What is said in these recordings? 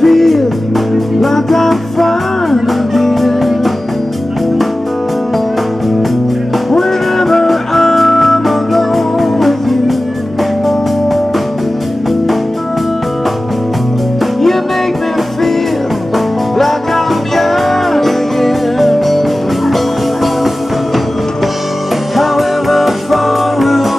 feel like I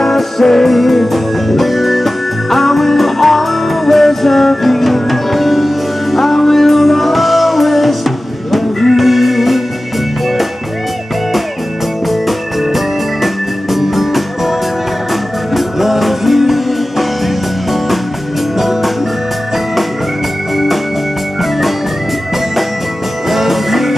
I say.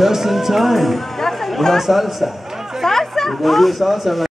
Just in time. Ya Una está. salsa. ¿Salsa? We're gonna do salsa.